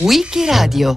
Wikiradio.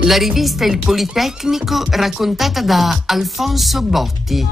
La rivista Il Politecnico raccontata da Alfonso Botti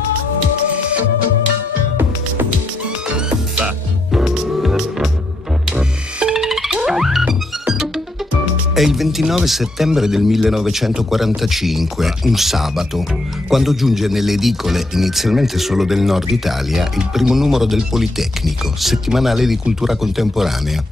il 29 settembre del 1945, un sabato, quando giunge nelle edicole, inizialmente solo del nord Italia, il primo numero del Politecnico, settimanale di cultura contemporanea.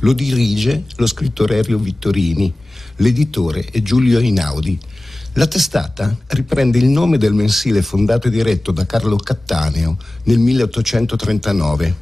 Lo dirige lo scrittore Erio Vittorini, l'editore è Giulio Inaudi. La testata riprende il nome del mensile fondato e diretto da Carlo Cattaneo nel 1839.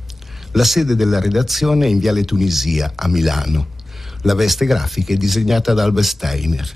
La sede della redazione è in Viale Tunisia, a Milano. La veste grafica è disegnata da Alba Steiner.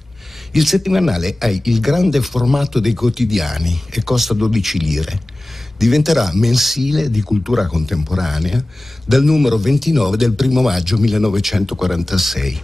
Il settimanale ha il grande formato dei quotidiani e costa 12 lire. Diventerà mensile di cultura contemporanea dal numero 29 del 1 maggio 1946.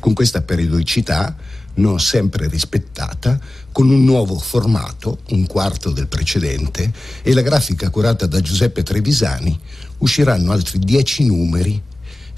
Con questa periodicità, non sempre rispettata, con un nuovo formato, un quarto del precedente, e la grafica curata da Giuseppe Trevisani, usciranno altri 10 numeri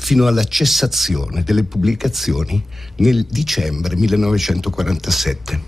fino alla cessazione delle pubblicazioni nel dicembre 1947.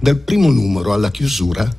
Dal primo numero alla chiusura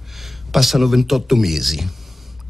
passano 28 mesi,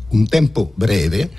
un tempo breve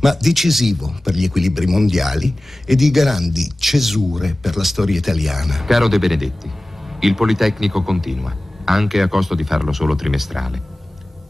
ma decisivo per gli equilibri mondiali e di grandi cesure per la storia italiana. Caro De Benedetti, il Politecnico continua, anche a costo di farlo solo trimestrale.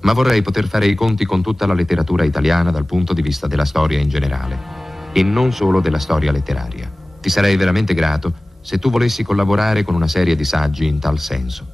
Ma vorrei poter fare i conti con tutta la letteratura italiana dal punto di vista della storia in generale e non solo della storia letteraria. Ti sarei veramente grato se tu volessi collaborare con una serie di saggi in tal senso.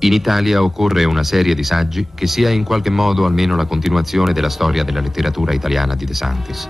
In Italia occorre una serie di saggi che sia in qualche modo almeno la continuazione della storia della letteratura italiana di De Santis.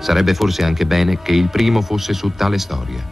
Sarebbe forse anche bene che il primo fosse su tale storia.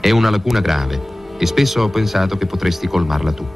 È una lacuna grave e spesso ho pensato che potresti colmarla tu.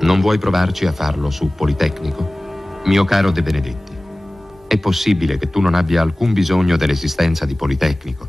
Non vuoi provarci a farlo su Politecnico? Mio caro De Benedetti. È possibile che tu non abbia alcun bisogno dell'esistenza di Politecnico.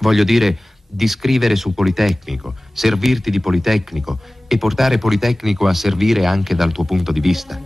Voglio dire, di scrivere su Politecnico, servirti di Politecnico e portare Politecnico a servire anche dal tuo punto di vista.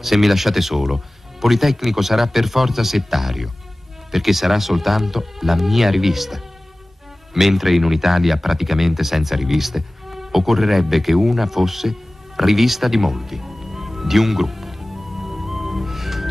Se mi lasciate solo, Politecnico sarà per forza settario, perché sarà soltanto la mia rivista. Mentre in un'Italia praticamente senza riviste, occorrerebbe che una fosse rivista di molti, di un gruppo.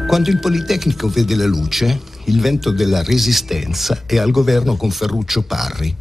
Quando il Politecnico vede la luce, il vento della resistenza è al governo con Ferruccio Parri,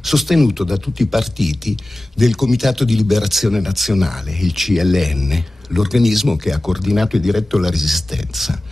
sostenuto da tutti i partiti del Comitato di Liberazione Nazionale, il CLN, l'organismo che ha coordinato e diretto la resistenza.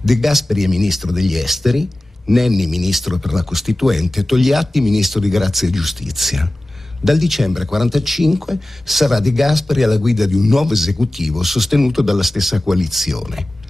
De Gasperi è ministro degli esteri, Nenni ministro per la Costituente, Togliatti ministro di Grazia e Giustizia. Dal dicembre 1945 sarà De Gasperi alla guida di un nuovo esecutivo sostenuto dalla stessa coalizione.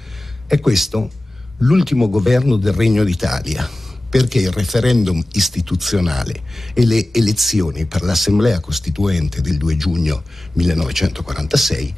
È questo l'ultimo governo del Regno d'Italia, perché il referendum istituzionale e le elezioni per l'Assemblea Costituente del 2 giugno 1946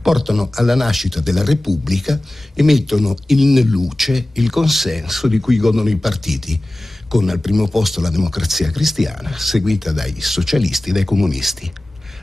portano alla nascita della Repubblica e mettono in luce il consenso di cui godono i partiti, con al primo posto la democrazia cristiana, seguita dai socialisti e dai comunisti.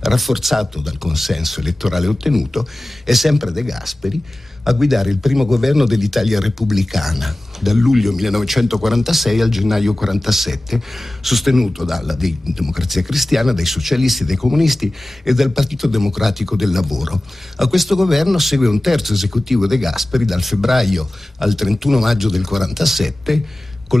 Rafforzato dal consenso elettorale ottenuto, è sempre De Gasperi a guidare il primo governo dell'Italia repubblicana dal luglio 1946 al gennaio 1947, sostenuto dalla Democrazia Cristiana, dai socialisti, dai comunisti e dal Partito Democratico del Lavoro. A questo governo segue un terzo esecutivo De Gasperi dal febbraio al 31 maggio del 1947 con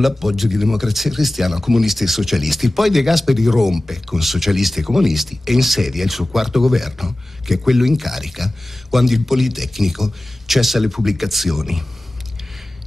l'appoggio di Democrazia Cristiana, comunisti e socialisti. Poi De Gasperi rompe con socialisti e comunisti e insedia il suo quarto governo, che è quello in carica, quando il Politecnico cessa le pubblicazioni.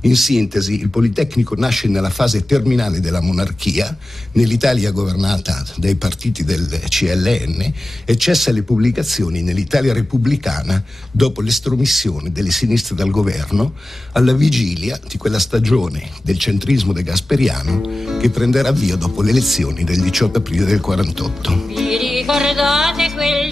In sintesi, il Politecnico nasce nella fase terminale della monarchia, nell'Italia governata dai partiti del CLN, e cessa le pubblicazioni nell'Italia repubblicana dopo l'estromissione delle sinistre dal governo, alla vigilia di quella stagione del centrismo de Gasperiano che prenderà avvio dopo le elezioni del 18 aprile del 48. Vi ricordate quel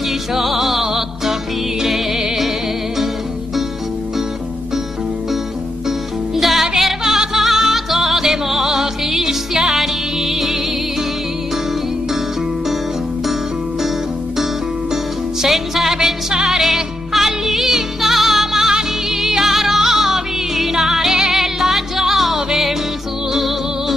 18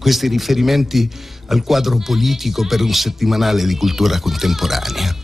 questi riferimenti al quadro politico per un settimanale di cultura contemporanea.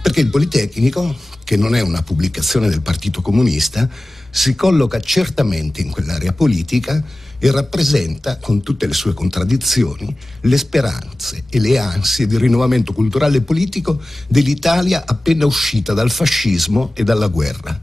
Perché il Politecnico, che non è una pubblicazione del Partito Comunista, si colloca certamente in quell'area politica e rappresenta, con tutte le sue contraddizioni, le speranze e le ansie di rinnovamento culturale e politico dell'Italia appena uscita dal fascismo e dalla guerra.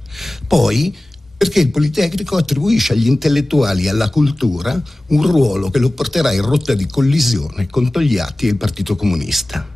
Poi, perché il Politecnico attribuisce agli intellettuali e alla cultura un ruolo che lo porterà in rotta di collisione con Togliatti e il Partito Comunista.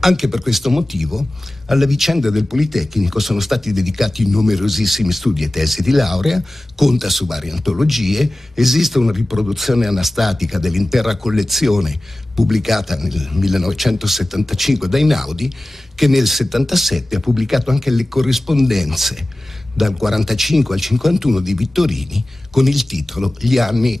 Anche per questo motivo alla vicenda del Politecnico sono stati dedicati numerosissimi studi e tesi di laurea, conta su varie antologie, esiste una riproduzione anastatica dell'intera collezione pubblicata nel 1975 da Inaudi, che nel 1977 ha pubblicato anche le corrispondenze dal 45 al 51 di Vittorini con il titolo Gli anni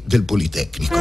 del Politecnico.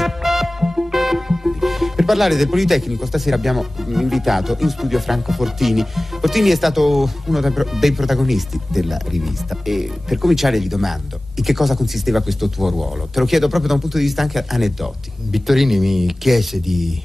Per parlare del Politecnico stasera abbiamo invitato in studio Franco Fortini. Fortini è stato uno dei protagonisti della rivista e per cominciare gli domando in che cosa consisteva questo tuo ruolo. Te lo chiedo proprio da un punto di vista anche aneddoti. Vittorini mi chiese di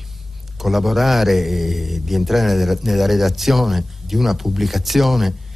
collaborare e di entrare nella redazione di una pubblicazione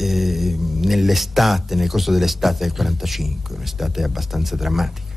eh, nell'estate, nel corso dell'estate del 45, un'estate abbastanza drammatica.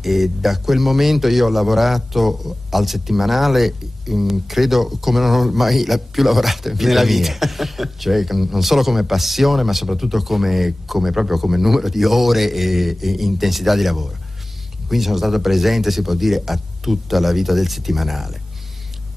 E da quel momento io ho lavorato al settimanale in, credo come non ho mai più lavorato vita Nella mia. cioè non solo come passione ma soprattutto come, come, proprio come numero di ore e, e, intensità di lavoro. Quindi sono stato presente si può dire a tutta la vita del settimanale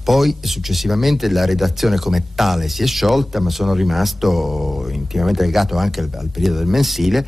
poi successivamente la redazione come tale si è sciolta ma sono rimasto intimamente legato anche al, al periodo del mensile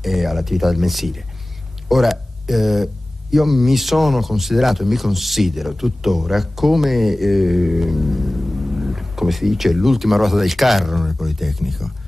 e all'attività del mensile ora eh, io mi sono considerato e mi considero tuttora come, eh, come si dice, l'ultima ruota del carro nel Politecnico.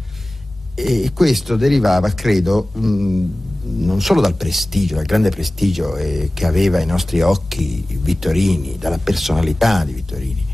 E questo derivava, credo, mh, non solo dal prestigio, dal grande prestigio eh, che aveva ai nostri occhi Vittorini, dalla personalità di Vittorini,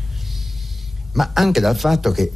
ma anche dal fatto che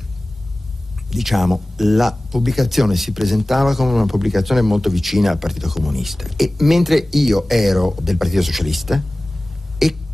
diciamo, la pubblicazione si presentava come una pubblicazione molto vicina al Partito Comunista. E mentre io ero del Partito Socialista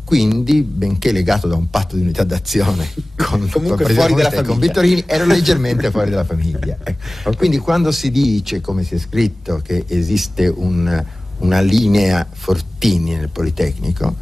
quindi, benché legato da un patto di unità d'azione con, Comunque fuori dalla con Vittorini, ero leggermente fuori dalla famiglia. Ecco. Quindi quando si dice, come si è scritto, che esiste un, una linea Fortini nel Politecnico,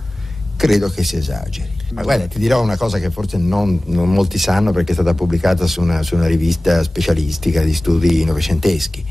credo che si esageri. Ma guarda, ti dirò una cosa che forse non, non molti sanno perché è stata pubblicata su una, su una, rivista specialistica di studi novecenteschi.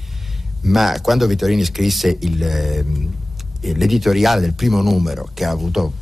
Ma quando Vittorini scrisse il, eh, l'editoriale del primo numero che ha avuto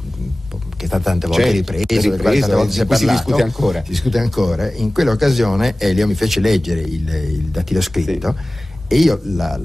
che è stato tante volte certo, ripreso, ripreso tante volte si, parlato, si discute ancora. Si discute ancora. In quell'occasione Elio mi fece leggere il, il dattilo scritto sì. e io la,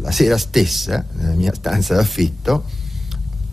la sera stessa, nella mia stanza d'affitto,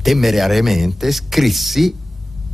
temerariamente scrissi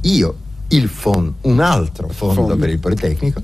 io il fondo, un altro fondo, fondo, per il Politecnico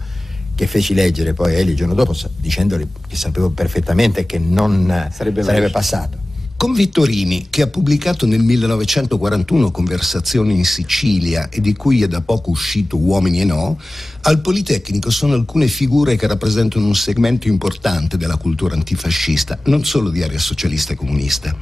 che feci leggere poi a Eli il giorno dopo dicendogli che sapevo perfettamente che non sarebbe, sarebbe passato. Con Vittorini, che ha pubblicato nel 1941 Conversazioni in Sicilia e di cui è da poco uscito Uomini e No, al Politecnico sono alcune figure che rappresentano un segmento importante della cultura antifascista, non solo di area socialista e comunista.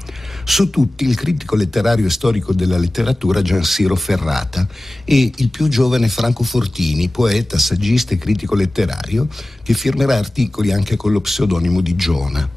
Su tutti il critico letterario e storico della letteratura Gian Siro Ferrata e il più giovane Franco Fortini, poeta, saggista e critico letterario, che firmerà articoli anche con lo pseudonimo di Giona.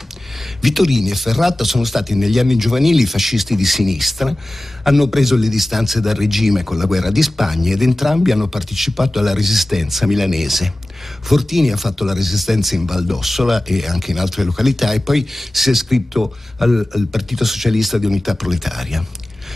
Vittorini e Ferrata sono stati negli anni giovanili fascisti di sinistra, hanno preso le distanze dal regime con la guerra di Spagna ed entrambi hanno partecipato alla resistenza milanese. Fortini ha fatto la resistenza in Valdossola e anche in altre località e poi si è iscritto al, al Partito Socialista di Unità Proletaria.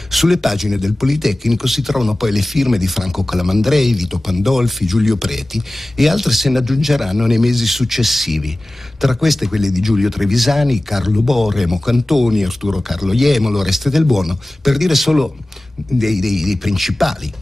Sulle pagine del Politecnico si trovano poi le firme di Franco Calamandrei, Vito Pandolfi, Giulio Preti e altre se ne aggiungeranno nei mesi successivi. Tra queste quelle di Giulio Trevisani, Carlo Bo, Remo Cantoni, Arturo Carlo Iemolo, Reste del Buono, per dire solo dei, dei, dei principali.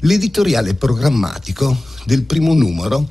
L'editoriale programmatico del primo numero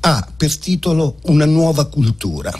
ha per titolo Una nuova cultura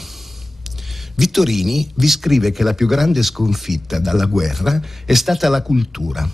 Vittorini vi scrive che la più grande sconfitta dalla guerra è stata la cultura.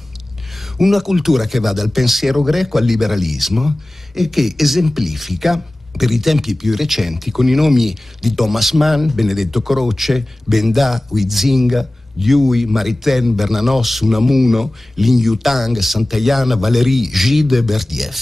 Una cultura che va dal pensiero greco al liberalismo e che esemplifica per i tempi più recenti con i nomi di Thomas Mann, Benedetto Croce, Bendà, Huizinga, Dewey, Maritain, Bernanos, Unamuno, Lin Yutang, Santayana, Valéry, Gide e Berdiev.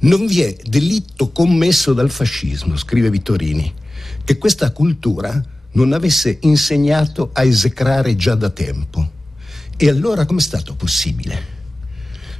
Non vi è delitto commesso dal fascismo, scrive Vittorini, che questa cultura non avesse insegnato a esecrare già da tempo. E allora com'è stato possibile?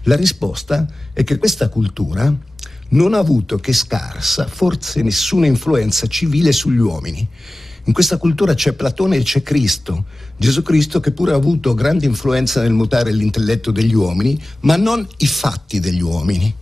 La risposta è che questa cultura non ha avuto che scarsa, forse nessuna influenza civile sugli uomini. In questa cultura c'è Platone e c'è Cristo, Gesù Cristo che pure ha avuto grande influenza nel mutare l'intelletto degli uomini, ma non i fatti degli uomini.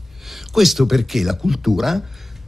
Questo perché la cultura,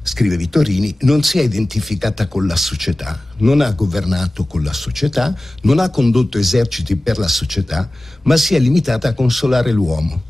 scrive Vittorini, non si è identificata con la società, non ha governato con la società, non ha condotto eserciti per la società, ma si è limitata a consolare l'uomo.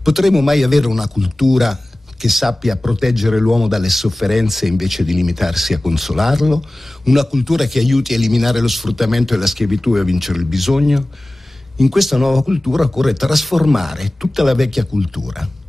Potremo mai avere una cultura che sappia proteggere l'uomo dalle sofferenze invece di limitarsi a consolarlo, una cultura che aiuti a eliminare lo sfruttamento e la schiavitù e a vincere il bisogno. In questa nuova cultura occorre trasformare tutta la vecchia cultura.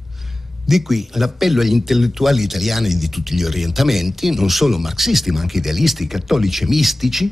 Di qui l'appello agli intellettuali italiani di tutti gli orientamenti, non solo marxisti ma anche idealisti, cattolici e mistici,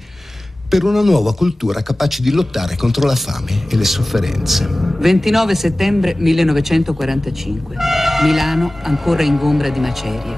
per una nuova cultura capace di lottare contro la fame e le sofferenze. 29 settembre 1945. Milano ancora ingombra di macerie.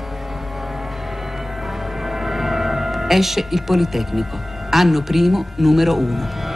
Esce il Politecnico, anno primo, numero 1.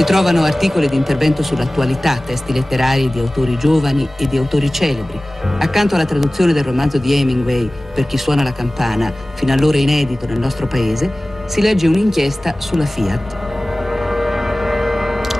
Si trovano articoli di intervento sull'attualità, testi letterari di autori giovani e di autori celebri. Accanto alla traduzione del romanzo di Hemingway, Per chi suona la campana, fino allora inedito nel nostro paese, si legge un'inchiesta sulla Fiat.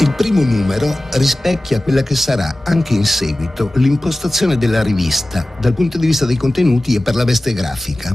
Il primo numero rispecchia quella che sarà anche in seguito l'impostazione della rivista dal punto di vista dei contenuti e per la veste grafica.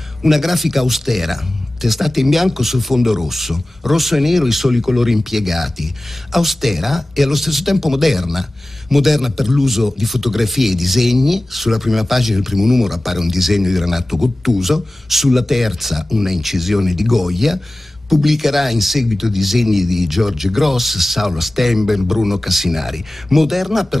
Una grafica austera, testate in bianco sul fondo rosso, rosso e nero i soli colori impiegati, austera e allo stesso tempo moderna, moderna per l'uso di fotografie e disegni, sulla prima pagina del primo numero appare un disegno di Renato Gottuso, sulla terza una incisione di Goya, pubblicherà in seguito disegni di George Gross, Saulo Steinberg, Bruno Cassinari, moderna per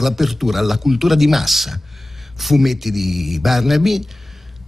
l'apertura alla cultura di massa, fumetti di Barnaby,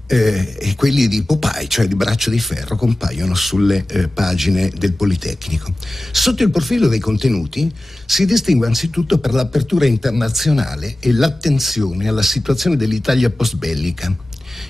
eh, e quelli di Popeye, cioè di Braccio di Ferro, compaiono sulle eh, pagine del Politecnico. Sotto il profilo dei contenuti si distingue anzitutto per l'apertura internazionale e l'attenzione alla situazione dell'Italia post-bellica.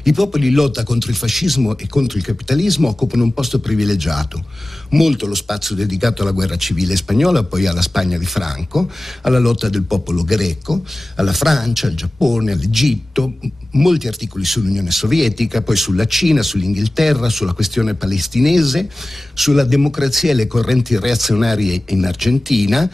I popoli in lotta contro il fascismo e contro il capitalismo occupano un posto privilegiato. Molto lo spazio dedicato alla guerra civile spagnola, poi alla Spagna di Franco, alla lotta del popolo greco, alla Francia, al Giappone, all'Egitto, molti articoli sull'Unione Sovietica, poi sulla Cina, sull'Inghilterra, sulla questione palestinese, sulla democrazia e le correnti reazionarie in Argentina,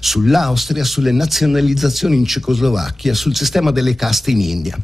sull'Austria, sulle nazionalizzazioni in Cecoslovacchia, sul sistema delle caste in India.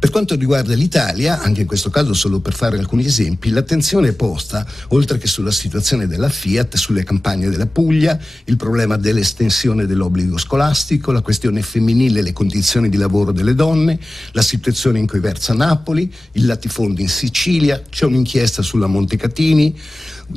Per quanto riguarda l'Italia, anche in questo caso solo per fare alcuni esempi, l'attenzione è posta, oltre che sulla situazione della Fiat, sulle campagne della Puglia, il problema dell'estensione dell'obbligo scolastico, la questione femminile e le condizioni di lavoro delle donne, la situazione in cui versa Napoli, il latifondo in Sicilia, c'è un'inchiesta sulla Montecatini,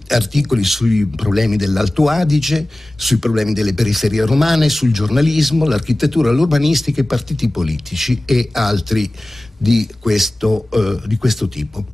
articoli sui problemi dell'Alto Adige, sui problemi delle periferie romane, sul giornalismo, l'architettura, l'urbanistica, i partiti politici e altri di questo, uh, di questo tipo.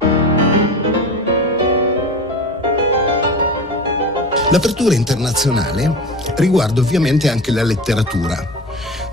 L'apertura internazionale riguarda ovviamente anche la letteratura.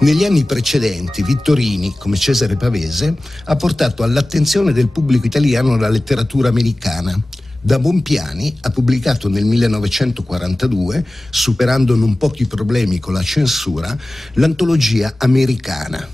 Negli anni precedenti Vittorini, come Cesare Pavese, ha portato all'attenzione del pubblico italiano la letteratura americana. Da Bompiani ha pubblicato nel 1942, superando non pochi problemi con la censura, l'antologia americana.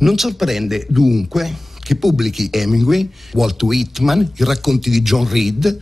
Non sorprende dunque che pubblichi Hemingway, Walt Whitman, i racconti di John Reed.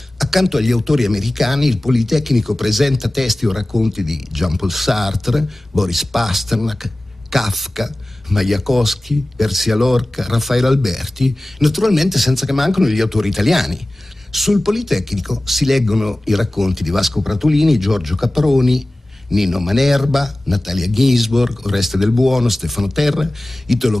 Accanto agli autori americani, il Politecnico presenta testi o racconti di Jean-Paul Sartre, Boris Pasternak, Kafka, Majakowski, Persia Lorca, Raffaele Alberti, naturalmente senza che mancano gli autori italiani. Sul Politecnico si leggono i racconti di Vasco Pratolini, Giorgio Caproni, Nino Manerba, Natalia Ginsborg, Oreste del Buono, Stefano Terra, Italo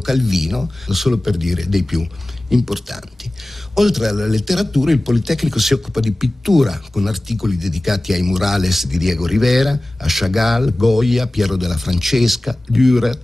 Calvino, solo per dire dei più importanti. Oltre alla letteratura, il Politecnico si occupa di pittura, con articoli dedicati ai murales di Diego Rivera, a Chagall, Goya, Piero della Francesca, Dürer,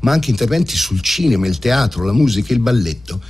ma anche interventi sul cinema, il teatro, la musica e il balletto.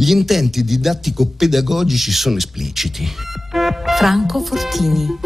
Gli intenti didattico-pedagogici sono espliciti. Franco Fortini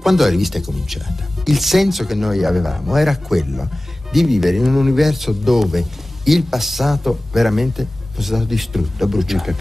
quando la rivista è cominciata, il senso che noi avevamo era quello di vivere in un universo dove il passato veramente fosse stato distrutto, bruciato.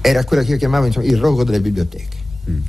Era quello che io chiamavo insomma, il rogo delle biblioteche. Mm.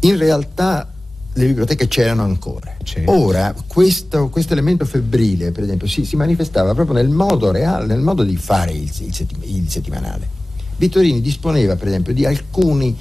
In realtà le biblioteche c'erano ancora. C'era. Ora questo, questo, elemento febbrile, per esempio, si, si, manifestava proprio nel modo reale, nel modo di fare il, il, settim- il settimanale. Vittorini disponeva, per esempio, di alcuni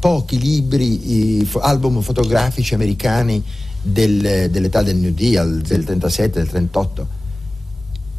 pochi libri, album fotografici americani del, dell'età del New Deal, del 37, del 38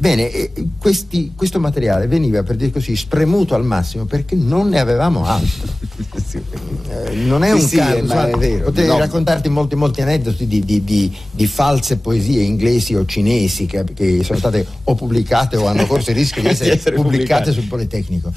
Bene, questi, questo materiale veniva, per dire così, spremuto al massimo perché non ne avevamo altro. sì. eh, non è un sì, caso, ma è vero. Potrei no. raccontarti molti, molti aneddoti di, di, di, di, false poesie inglesi o cinesi che, che, sono state o pubblicate o hanno corso il rischio di essere, essere pubblicate, pubblicate sul Politecnico.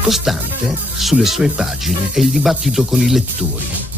Costante sulle sue pagine è il dibattito con i lettori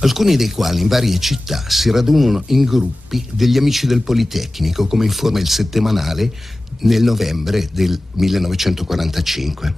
alcuni dei quali in varie città si radunano in gruppi degli amici del Politecnico, come informa il settimanale nel novembre del 1945.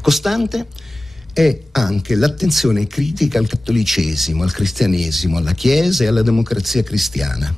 Costante è anche l'attenzione critica al cattolicesimo, al cristianesimo, alla Chiesa e alla democrazia cristiana.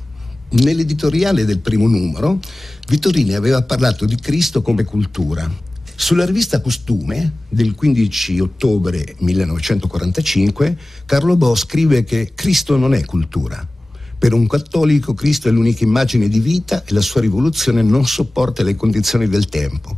Nell'editoriale del primo numero, Vittorini aveva parlato di Cristo come cultura, sulla rivista Costume del 15 ottobre 1945 Carlo Bo scrive che Cristo non è cultura. Per un cattolico Cristo è l'unica immagine di vita e la sua rivoluzione non sopporta le condizioni del tempo.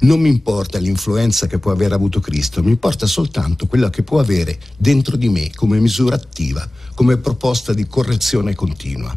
Non mi importa l'influenza che può aver avuto Cristo, mi importa soltanto quella che può avere dentro di me come misura attiva, come proposta di correzione continua.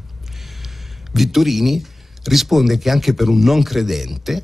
Vittorini risponde che anche per un non credente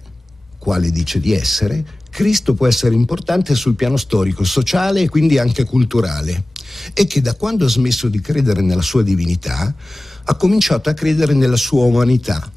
quale dice di essere, Cristo può essere importante sul piano storico, sociale e quindi anche culturale e che da quando ha smesso di credere nella sua divinità ha cominciato a credere nella sua umanità.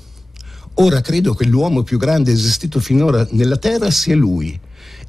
Ora credo che l'uomo più grande esistito finora nella terra sia lui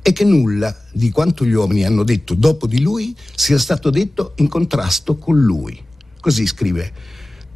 e che nulla di quanto gli uomini hanno detto dopo di lui sia stato detto in contrasto con lui. Così scrive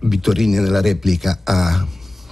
Vittorini nella replica a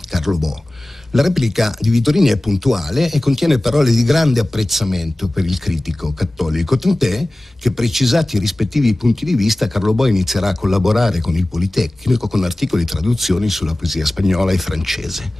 Carlo Bo. La replica di Vittorini è puntuale e contiene parole di grande apprezzamento per il critico cattolico, tant'è che precisati i rispettivi punti di vista Carlo Bo inizierà a collaborare con il Politecnico con articoli e traduzioni sulla poesia spagnola e francese.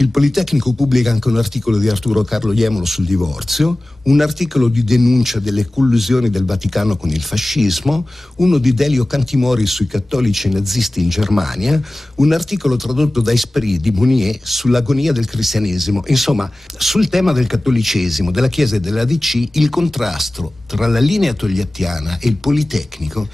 Il Politecnico pubblica anche un articolo di Arturo Carlo Iemolo sul divorzio, un articolo di denuncia delle collusioni del Vaticano con il fascismo, uno di Delio Cantimori sui cattolici nazisti in Germania, un articolo tradotto da Esprit di Mounier sull'agonia del cristianesimo. Insomma, sul tema del cattolicesimo, della Chiesa e della DC, il contrasto tra la linea togliattiana e il Politecnico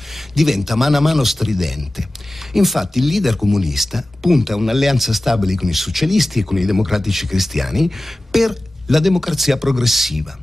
diventa mano a mano stridente. Infatti il leader comunista punta a un'alleanza stabile con i socialisti e con i democratici cristiani per la democrazia progressiva.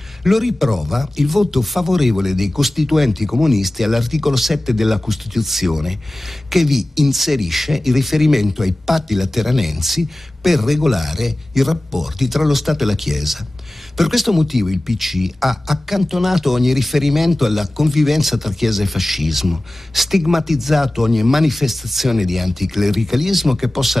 Lo riprova il voto favorevole dei costituenti comunisti all'articolo 7 della Costituzione, che vi inserisce il riferimento ai patti lateranensi per regolare i rapporti tra lo Stato e la Chiesa. Per questo motivo il PC ha accantonato ogni riferimento alla convivenza tra Chiesa e fascismo, stigmatizzato ogni manifestazione di anticlericalismo che possa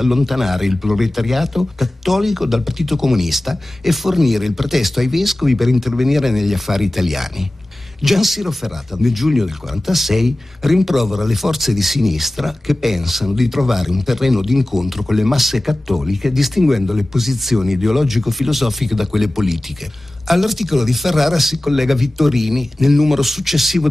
allontanare il proletariato cattolico dal Partito Comunista e fornire il pretesto ai vescovi per intervenire negli affari italiani. Gian Siro Ferrata nel giugno del 1946 rimprovera le forze di sinistra che pensano di trovare un terreno d'incontro con le masse cattoliche distinguendo le posizioni ideologico-filosofiche da quelle politiche. All'articolo di Ferrara si collega Vittorini nel numero successivo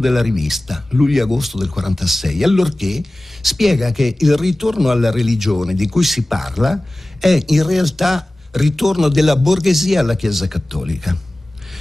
della rivista, luglio-agosto del 1946, allorché spiega che il ritorno alla religione di cui si parla è in realtà ritorno della borghesia alla Chiesa cattolica.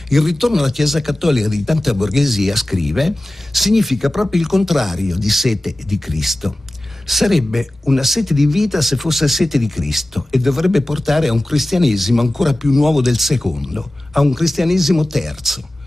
Il ritorno alla Chiesa Cattolica di tanta borghesia, scrive, significa proprio il contrario di sete di Cristo. Sarebbe una sete di vita se fosse sete di Cristo e dovrebbe portare a un cristianesimo ancora più nuovo del secondo, a un cristianesimo terzo.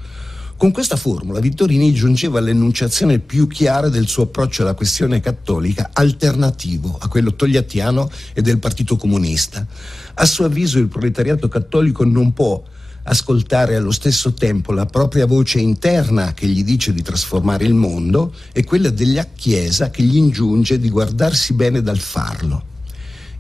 Con questa formula Vittorini giungeva all'enunciazione più chiara del suo approccio alla questione cattolica, alternativo a quello togliattiano e del Partito Comunista. A suo avviso il proletariato cattolico non può ascoltare allo stesso tempo la propria voce interna che gli dice di trasformare il mondo e quella della Chiesa che gli ingiunge di guardarsi bene dal farlo.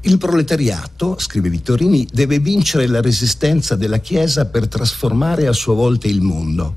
Il proletariato, scrive Vittorini, deve vincere la resistenza della Chiesa per trasformare a sua volta il mondo.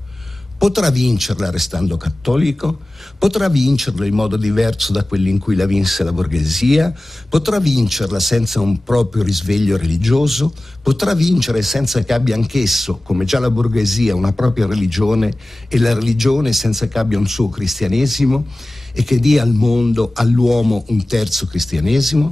Potrà vincerla restando cattolico? Potrà vincerla in modo diverso da quello in cui la vinse la borghesia? Potrà vincerla senza un proprio risveglio religioso? Potrà vincere senza che abbia anch'esso, come già la borghesia, una propria religione e la religione senza che abbia un suo cristianesimo e che dia al mondo, all'uomo, un terzo cristianesimo?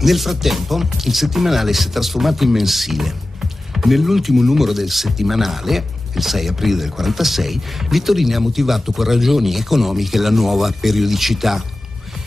Nel frattempo il settimanale si è trasformato in mensile. Nell'ultimo numero del settimanale, il 6 aprile del 46, Vittorini ha motivato con ragioni economiche la nuova periodicità.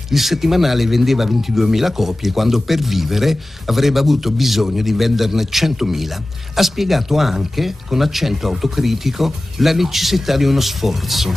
Il settimanale vendeva 22.000 copie quando per vivere avrebbe avuto bisogno di venderne 100.000. Ha spiegato anche, con accento autocritico, la necessità di uno sforzo.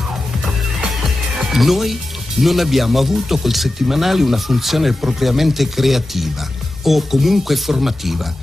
Noi non abbiamo avuto col settimanale una funzione propriamente creativa o comunque formativa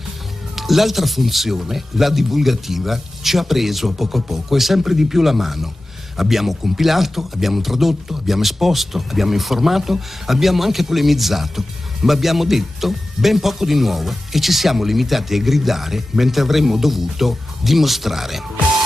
L'altra funzione, la divulgativa, ci ha preso a poco a poco e sempre di più la mano. Abbiamo compilato, abbiamo tradotto, abbiamo esposto, abbiamo informato, abbiamo anche polemizzato, ma abbiamo detto ben poco di nuovo e ci siamo limitati a gridare mentre avremmo dovuto dimostrare.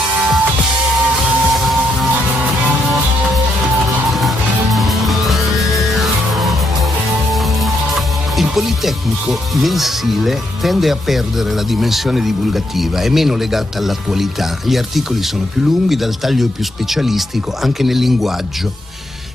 Il Politecnico mensile tende a perdere la dimensione divulgativa, è meno legata all'attualità, gli articoli sono più lunghi, dal taglio più specialistico, anche nel linguaggio.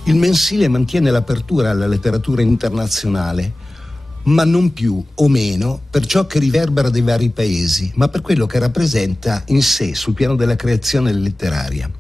Il mensile mantiene l'apertura alla letteratura internazionale, ma non più o meno per ciò che riverbera dei vari paesi, ma per quello che rappresenta in sé sul piano della creazione letteraria.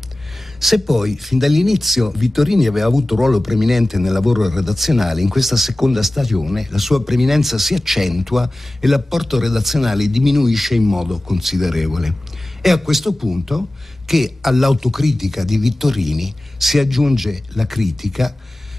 Se poi, fin dall'inizio, Vittorini aveva avuto un ruolo preminente nel lavoro redazionale, in questa seconda stagione la sua preminenza si accentua e l'apporto redazionale diminuisce in modo considerevole. È a questo punto che all'autocritica di Vittorini si aggiunge la critica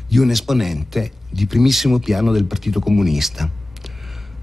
di un esponente di primissimo piano del Partito Comunista.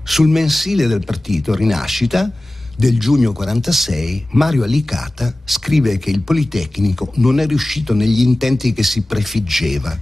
Sul mensile del partito Rinascita del giugno 46, Mario Alicata scrive che il Politecnico non è riuscito negli intenti che si prefiggeva.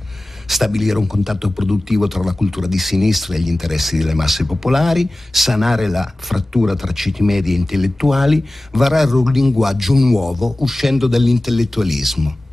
Stabilire un contatto produttivo tra la cultura di sinistra e gli interessi delle masse popolari, sanare la frattura tra ceti medi e intellettuali, varare un linguaggio nuovo uscendo dall'intellettualismo.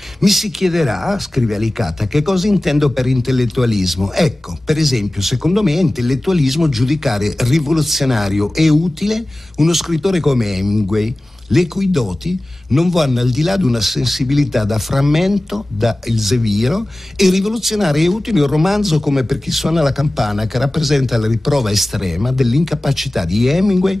Mi si chiederà, scrive Alicata, che cosa intendo per intellettualismo. Ecco, per esempio, secondo me è intellettualismo giudicare rivoluzionario e utile uno scrittore come Hemingway le cui doti non vanno al di là di una sensibilità da frammento, da Elzeviro, e rivoluzionare e utile un romanzo come Per chi suona la campana, che rappresenta la riprova estrema dell'incapacità di Hemingway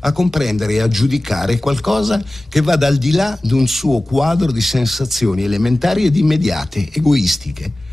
a comprendere e a giudicare qualcosa che vada al di là di un suo quadro di sensazioni elementari ed immediate, egoistiche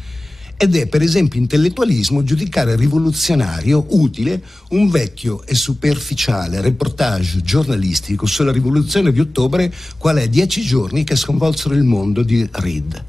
ed è per esempio intellettualismo giudicare rivoluzionario utile un vecchio e superficiale reportage giornalistico sulla rivoluzione di ottobre qual è Dieci giorni che sconvolsero il mondo di Reed.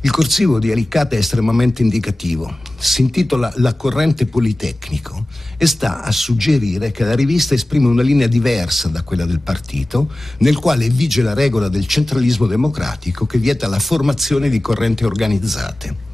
Il corsivo di Alicata è estremamente indicativo. Si intitola La corrente politecnico e sta a suggerire che la rivista esprime una linea diversa da quella del partito, nel quale vige la regola del centralismo democratico che vieta la formazione di correnti organizzate.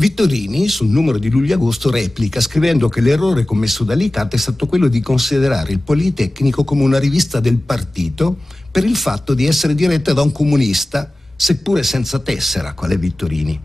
Vittorini, sul numero di luglio-agosto, replica scrivendo che l'errore commesso da Licata è stato quello di considerare il Politecnico come una rivista del partito per il fatto di essere diretta da un comunista, seppure senza tessera, quale Vittorini.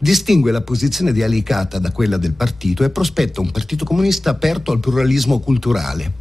Distingue la posizione di Alicata da quella del partito e prospetta un partito comunista aperto al pluralismo culturale.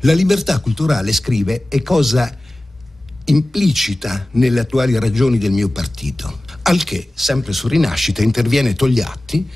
La libertà culturale, scrive, è cosa implicita nelle attuali ragioni del mio partito. Al che, sempre su Rinascita, interviene Togliatti,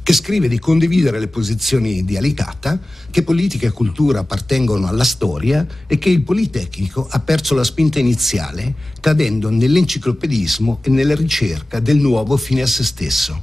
che scrive di condividere le posizioni di Alicata, che politica e cultura appartengono alla storia e che il Politecnico ha perso la spinta iniziale, cadendo nell'enciclopedismo e nella ricerca del nuovo fine a se stesso.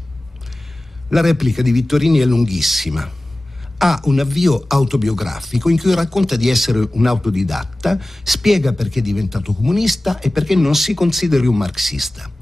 La replica di Vittorini è lunghissima. Ha un avvio autobiografico in cui racconta di essere un autodidatta, spiega perché è diventato comunista e perché non si consideri un marxista.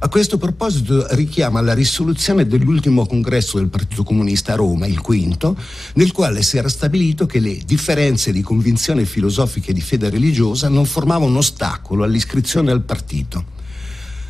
A questo proposito richiama la risoluzione dell'ultimo congresso del Partito Comunista a Roma, il quinto, nel quale si era stabilito che le differenze di convinzione filosofica e di fede religiosa non formavano un ostacolo all'iscrizione al partito.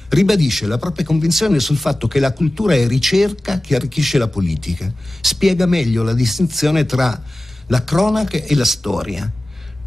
Ribadisce la propria convinzione sul fatto che la cultura è ricerca che arricchisce la politica. Spiega meglio la distinzione tra la cronaca e la storia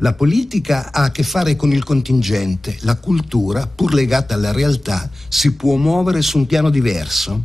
La politica ha a che fare con il contingente, la cultura, pur legata alla realtà, si può muovere su un piano diverso.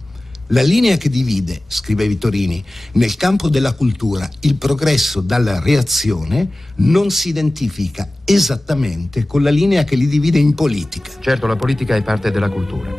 La linea che divide, scrive Vittorini, nel campo della cultura il progresso dalla reazione non si identifica esattamente con la linea che li divide in politica. Certo, la politica è parte della cultura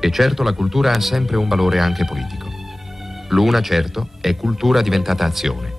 e certo la cultura ha sempre un valore anche politico. L'una, certo, è cultura diventata azione.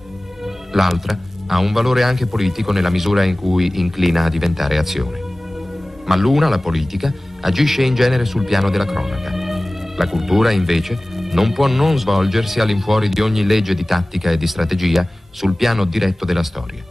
L'altra ha un valore anche politico nella misura in cui inclina a diventare azione. Ma l'una, la politica, agisce in genere sul piano della cronaca. La cultura, invece, non può non svolgersi all'infuori di ogni legge di tattica e di strategia sul piano diretto della storia.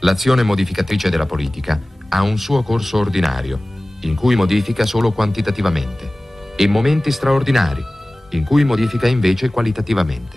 L'azione modificatrice della politica ha un suo corso ordinario, in cui modifica solo quantitativamente, e momenti straordinari, in cui modifica invece qualitativamente.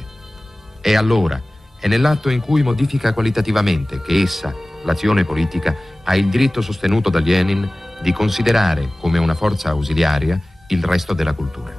E allora, è nell'atto in cui modifica qualitativamente che essa, l'azione politica, ha il diritto sostenuto da Lenin di considerare come una forza ausiliaria il resto della cultura.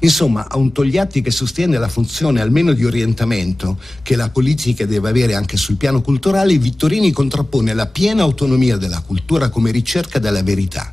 Insomma, a un Togliatti che sostiene la funzione almeno di orientamento che la politica deve avere anche sul piano culturale, Vittorini contrappone la piena autonomia della cultura come ricerca della verità.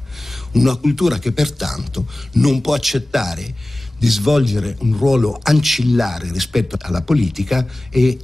Una cultura che pertanto non può accettare di svolgere un ruolo ancillare rispetto alla politica e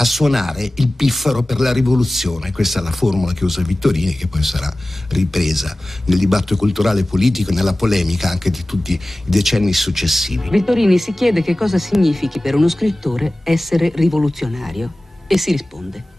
a suonare il piffero per la rivoluzione. Questa è la formula che usa Vittorini, che poi sarà ripresa nel dibattito culturale e politico, nella polemica anche di tutti i decenni successivi. Vittorini si chiede che cosa significhi per uno scrittore essere rivoluzionario e si risponde.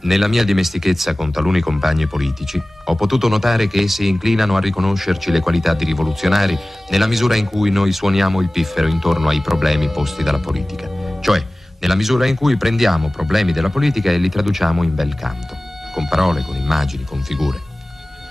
Nella mia dimestichezza con taluni compagni politici, ho potuto notare che essi inclinano a riconoscerci le qualità di rivoluzionari nella misura in cui noi suoniamo il piffero intorno ai problemi posti dalla politica. Cioè, nella misura in cui prendiamo problemi della politica e li traduciamo in bel canto, con parole, con immagini, con figure.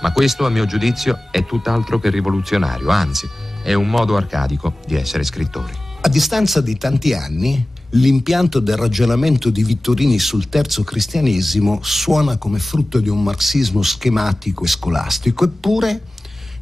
Ma questo, a mio giudizio, è tutt'altro che rivoluzionario, anzi, è un modo arcadico di essere scrittori. A distanza di tanti anni, l'impianto del ragionamento di Vittorini sul terzo cristianesimo suona come frutto di un marxismo schematico e scolastico, eppure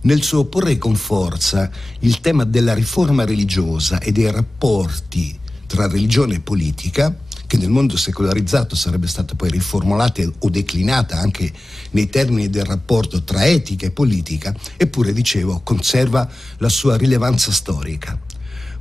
nel suo porre con forza il tema della riforma religiosa e dei rapporti tra religione e politica, che nel mondo secolarizzato sarebbe stata poi riformulata o declinata anche nei termini del rapporto tra etica e politica, eppure, dicevo, conserva la sua rilevanza storica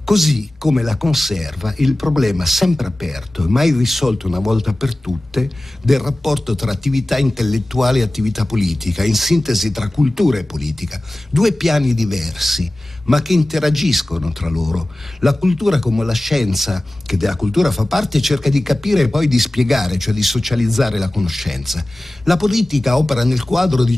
così come la conserva il problema sempre aperto e mai risolto una volta per tutte del rapporto tra attività intellettuale e attività politica, in sintesi tra cultura e politica, due piani diversi, ma che interagiscono tra loro. La cultura come la scienza, che della cultura fa parte, cerca di capire e poi di spiegare, cioè di socializzare la conoscenza. La politica opera nel quadro di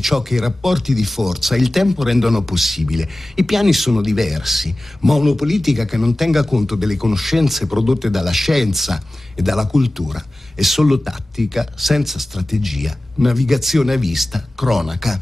ciò che i rapporti di forza e il tempo rendono possibile. I piani sono diversi, ma una politica che non tenga conto delle conoscenze prodotte dalla scienza e dalla cultura è solo tattica, senza strategia, navigazione a vista, cronaca.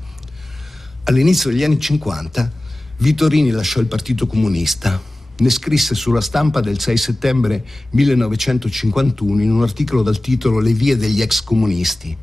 All'inizio degli anni 50 Vittorini lasciò il Partito Comunista. Ne scrisse sulla stampa del 6 settembre 1951 in un articolo dal titolo Le vie degli ex comunisti.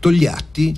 Togliatti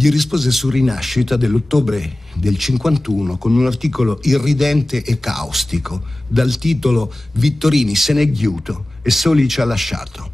gli rispose su Rinascita dell'ottobre del 51 con un articolo irridente e caustico dal titolo Vittorini se n'è ghiuto e soli ci ha lasciato.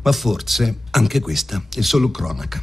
Ma forse anche questa è solo cronaca.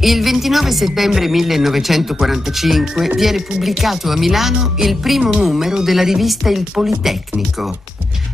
Il 29 settembre 1945 viene pubblicato a Milano il primo numero della rivista Il Politecnico.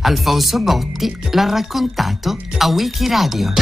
Alfonso Botti l'ha raccontato a Wikiradio.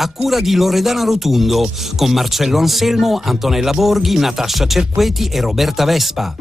A cura di Loredana Rotundo, con Marcello Anselmo, Antonella Borghi, Natascia Cerqueti e Roberta Vespa.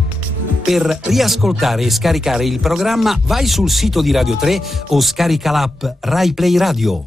Per riascoltare e scaricare il programma vai sul sito di Radio 3 o scarica l'app Rai Play Radio.